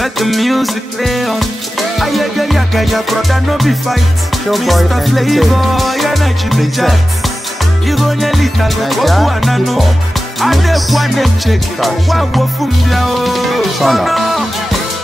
let the music play on. Aye, yeah, yeah, yeah, yeah, brother, no be fight. Mr. Flavour, Entertainment. yeah, na Jimmy Present. Jacks. Igo nye lita no Naija kobu anano. hip-hop Ade mix. kwa ne cheki. Start. Wa wo fumbia o. Turn up.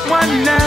Turn up.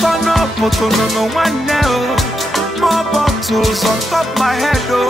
Turn up moto no no nwanne o. More bottles on top my head oh.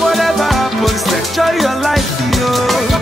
Whatever happens, enjoy your life yo.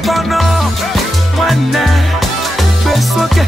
Turn up. Nwanne. Besoke.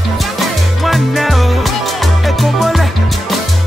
Nwanne o. Oh. Ekomole.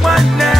Nwanne.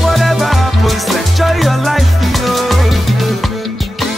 Whatever happens, enjoy your life yo.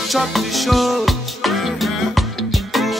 Chop the show.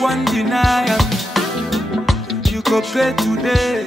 Won't deny. You go pay today.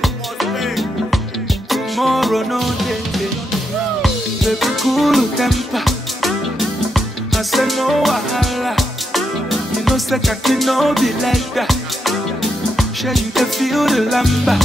Tomorrow no day. Baby cool temper. I say no wahala. You know say no be like that. Share you the feel the lamba.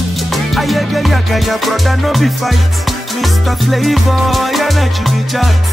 Ayaga yaga ya brother no be fight. Mr. Flavour ya na Jimmy Jatt.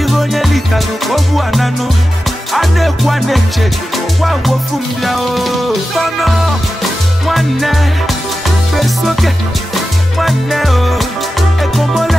Igo nye lita no kobu anano. Ade kwa ne cheki no wa o. Oh. Tono nwanne besoke nwanne o. Oh. Ekomole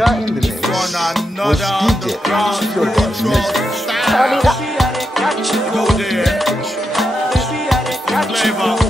You are in the mix another DJ Shoboy Mix. Go there. Flavour.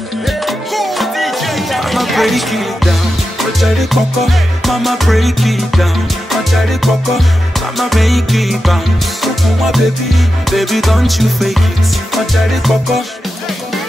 Cool DJ. Mama break it down. Ojari koko, mama break it down. Ojari koko, mama make it bounce. Ukuma baby, baby don't you fake it. Ojari koko,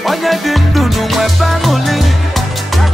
onye dị ndụ n'ụwa ebe aṅụlị.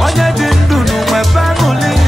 Onye dị ndụ n'ụwa ebe aṅụlị.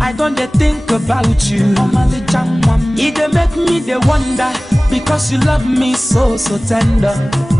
I don dey think about you. E dey make me dey wonder because you love me so so tender.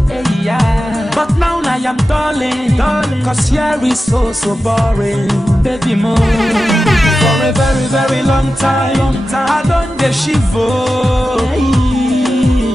Hey, yeah. But now I am darling, cause here is so so boring, baby moon. For a very very long time, I don dey shiver.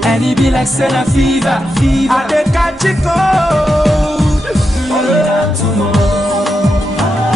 And it be like Senna fever, fever. I dey catch it cold. Yeah.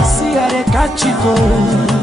See, I dey catch it cold.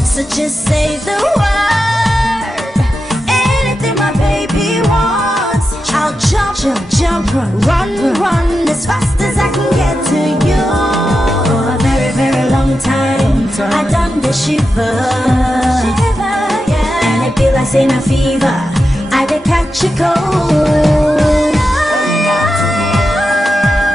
So just say the word. Anything my baby wants. I'll jump, jump, jump, run, run, run as fast as I can get to you. For a very, very long time, I done the shiver. yeah. And it be like saying a fever. I did catch a cold.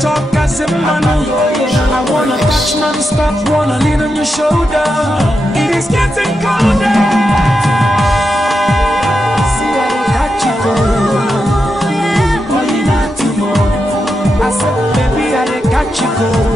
talk as a man. I wanna touch non-stop, wanna lean on your shoulder. It is getting colder. Chico.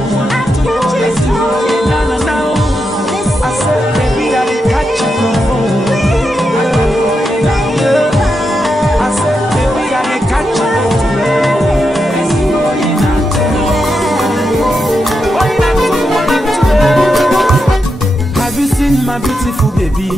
beautiful baby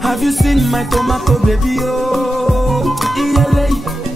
have you seen my tomato baby oh iyele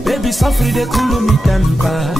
baby sofri dey cool me temper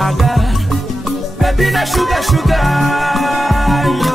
aga baby na sugar sugar. Yeah.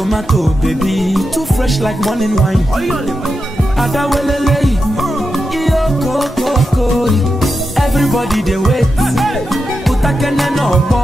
tomato, baby, too fresh like morning wine. Ada Adawelele, iyo koko. Everybody they wait. Utakene no bo.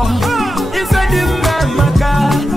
Ife di mbe maka,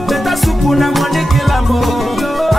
better soup na mwande kilambo.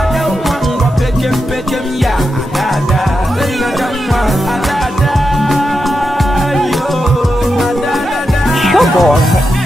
Ada umwa peke peke ya, ada ada. Reina jamwa, ada ada. Ada ada. Shoboy.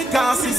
ficasse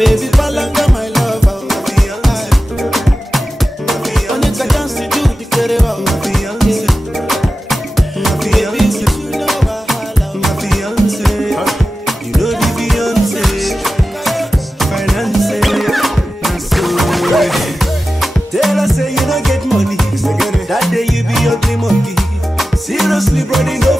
baby.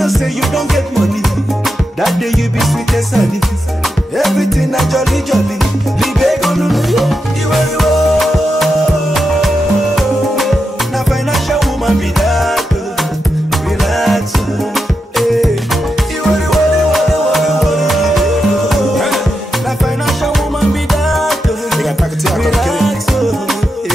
know say you don't get money. That day you be sweet as honey.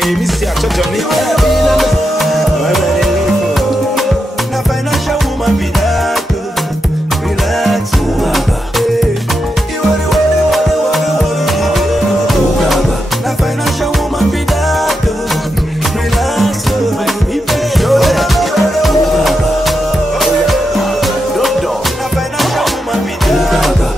Can you miss your church on it?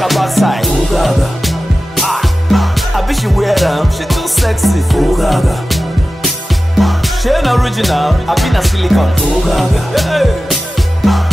Her backside. Oh gaga. Ah, I bet she wear them. She too sexy. Oh gaga. She ain't original. I been a silicon. Oh gaga. Hey.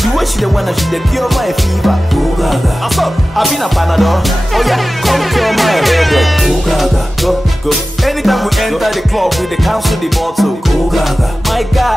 The way she the one she the cure my fever. Oh gaga. I saw. I been a panadol. Oh yeah, come cure my headache. Oh gaga. Go go. Anytime we enter the club, we the cancel the bottle. Oh gaga. My guy,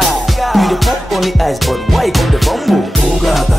you the pop only ice, but why you come the bumble? Oh gaga.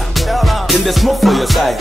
In the smoke for your side,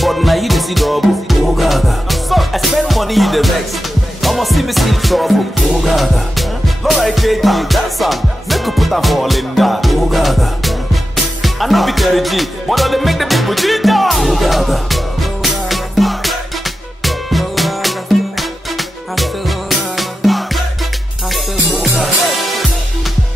but now you the see double. Oh gaga. So I spend money in the vex. I'ma see me see trouble. Oh gaga. Lord, KT, that song, make you put a fall in that. Oh gaga. I know be Terry G, but all they make the people ginger. Oh gaga.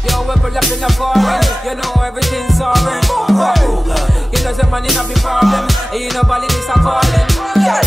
Yo, we pull up in the foreign, you know everything's soaring. Oh, You know the money not be problem, and you know Bali is a calling. Yeah,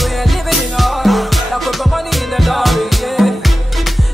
we ain't living in a hurry, like we put money in the lorry. Yeah,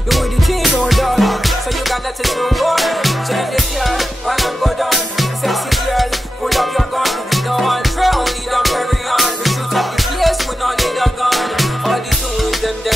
you with the team, no darling, so you got nothing to worry. Change this girl, while I'm go down, sexy girl, pull up your gun. No one try, only them carry on. We shoot up the place, we don't need a gun. All the dudes, them they.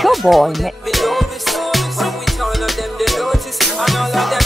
Sure boy, man. Novice. When we turn up them, they notice. And all of them,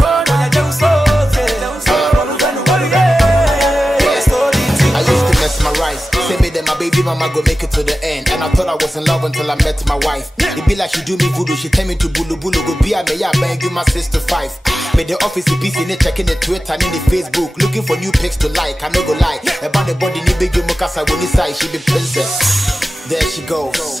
was in love until I met my wife. It be like she do me voodoo. She tell me to bulu bulu go be a me ya bang you my sister five. Me the office busy in checking the Twitter and in the Facebook. Looking for new pics to like. I no go lie. About the body ni big you mukasa when say she be princess. There she goes.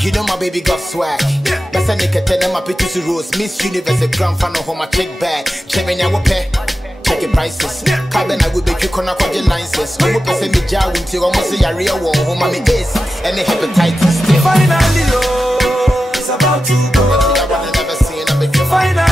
You know my baby got swag. Best I nigga tell them my pictures rose. Miss Universe a grand fan of my check bag. Check me now. Check prices. Carbon I will make you corner for your licenses. No more person me jar with you. Almost say area one home. I'm ace and the hepatitis. Finally, oh, it's about to go. Finally,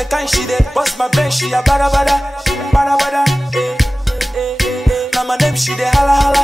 of kind. She dey bust my brain. She a bada bada, bada bada. Eh, eh, eh. Now my name she dey holla, holla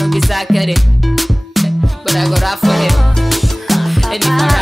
i quizá it, but I got off for him. And if I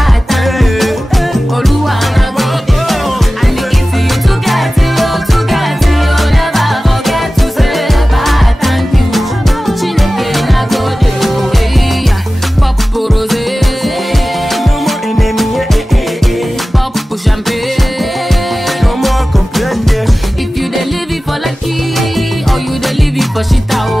for lucky or you dey live it for shit, o. Oh.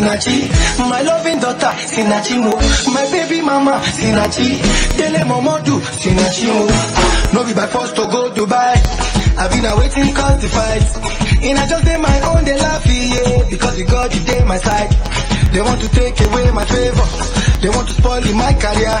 Sinachi. My loving daughter, Sinachi mo. My baby mama, Sinachi. Dele Momodu, Sinachi mo. Ah, no be by force to go Dubai. I've been awaiting cause the fight. And I just did my own, they laugh, yeah. Because the God is there my side. They want to take away my favor. They want to spoil my career.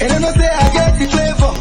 And I know say I get the flavor.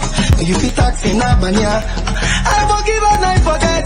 You feel taxing, Albania. I forgive and I forget.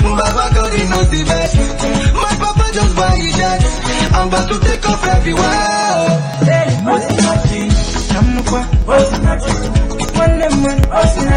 Baba God, he knows the best. My papa just buy his jet. I'm about to take off everywhere. Hey, what's in that thing? Chamukwa, what's? One lemon, what's in?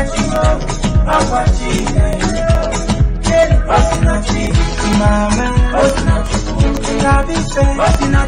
I'm watching. Hey, what's? Mama, what's in that thing? Tabitha, what's in that.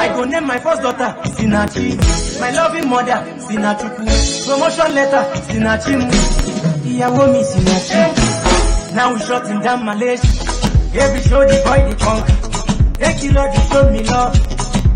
I go name my first daughter, Sinachi. My loving mother, Sinachuku. Promotion letter, Sinachimu. Ìyàwó mi Sinachi. Now we shutting down Malaysia. Every show the boy the conquer. Thank you Lord, you showed me love.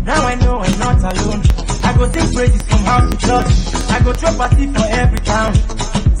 Now I know I'm not alone. I go sing praises from house to church. I go throw party for every town.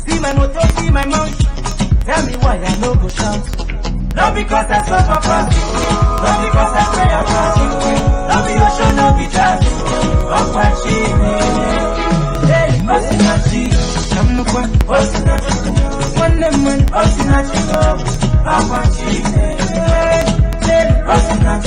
See my motor, see my mouth. Tell me why I no go shout. Not because I suffer fast. Not because I pray I fast. Not be ocean, not be jazz. Up my chin. Hey, what's in I'm no one. Them in that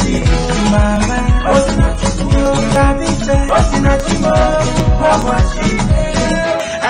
cheek? Mama,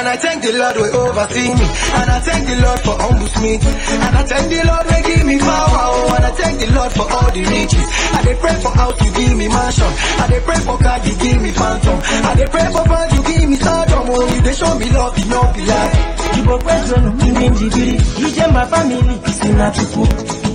And I thank the Lord will oversee me. And I thank the Lord for humble me. And I thank the Lord will give me power. Oh, and I thank the Lord for all the riches. I dey pray for house, you give me mansion. I dey pray for car, you give me phantom. I dey pray for fans, you give me stardom. Oh, you dey show me love, you know be lie. Ibo kwezonu ime njibiri ije my family sinatuku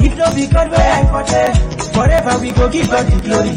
if no be God where I for there forever we go give God the glory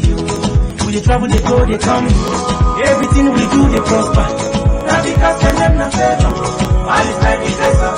we dey travel dey go dey come everything we do dey prosper na because dem dem na favour all this life is just a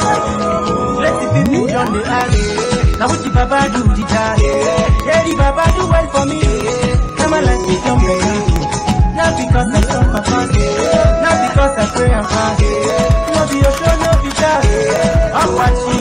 plenty people don dey ask na wetin baba do the guy yeah the baba do well for me na my life dey jump around na because I suffer fast na because I pray and fast no be your show no be that. Ọkwachi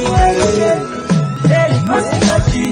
hey osinachi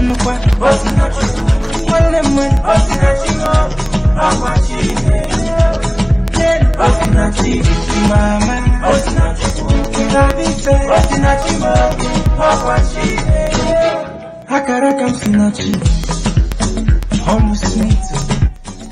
nnukwu osinachi nwanne m nwere osinachi ọkwachi hey osinachi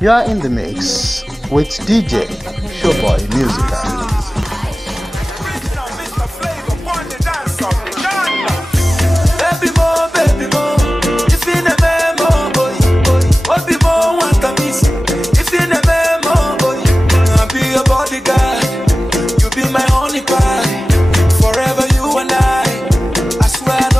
You are in the mix with DJ Shoboy Musica.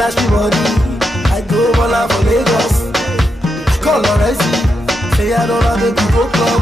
dash me money. I go all out for Lagos. Call all I see, Say I don't have a people club.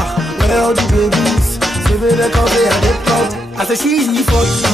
Ah, where all the babies? Say me they come, say I they come. I say she's me for you.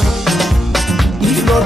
If not,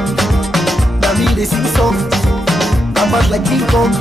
that me they sing song. I'm bad like King Kong.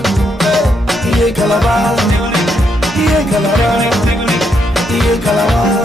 He ain't Calabar. He ain't Calabar. He ain't Calabar.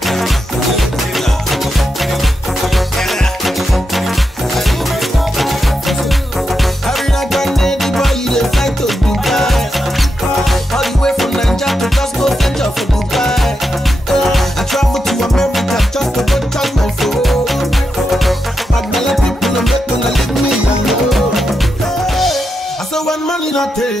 When money not a day.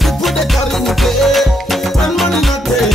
People they carry who play. When money not there.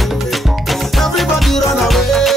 Everybody run away.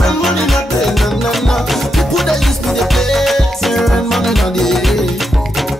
When money not there. Na na na. People they used to they play. Say one man in a.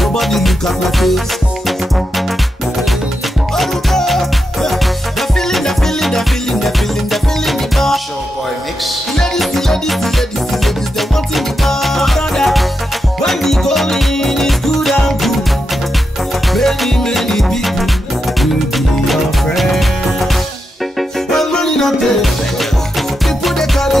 Nobody look at my face.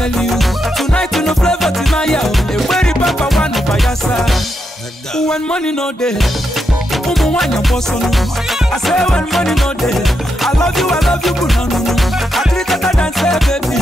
tell you. Tonight you no flavor to my yaw. A very papa one of Ayasa. When money no day. Umu one your person. I say when money no day. I love you, I love you, but no, no, no. I treat it than say baby.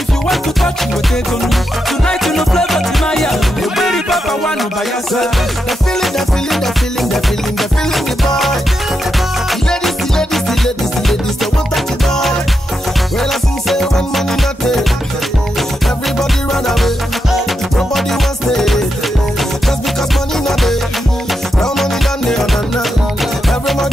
If you want to touch, you will take on. Tonight you no flavor to my yaw. A very papa one buy Ayasa. The feeling, the feeling, the feeling, the feeling, the feeling, the boy. The boy.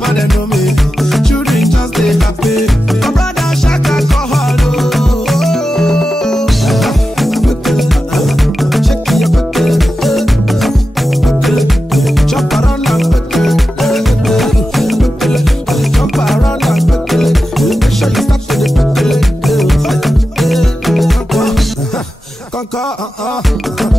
Papa they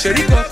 my Asheri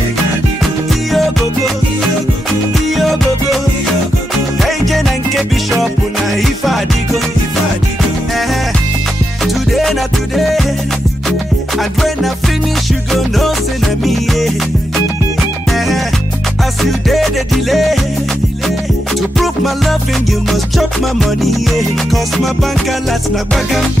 that's not backup.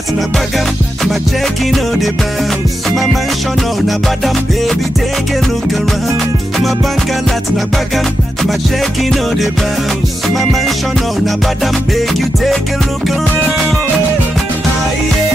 flats na bagam. My checking on the bounce. My mansion on a badam. Baby, take a look around. My bank alert na bagam. My checking on the bounce. My mansion on a badam. Make you take a look around. Ah, yeah.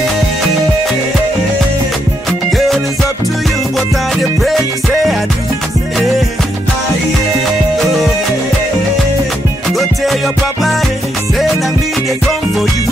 Girl, it's up to you, but I dey pray you say I do. Yeah. Ah, yeah. Go tell your papa, say na me they come for you.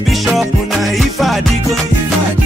bishop na ife adigo ife adigo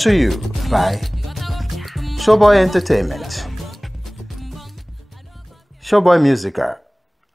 To you by Shoboy Entertainment. Shoboy Musica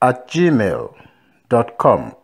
at gmail.com.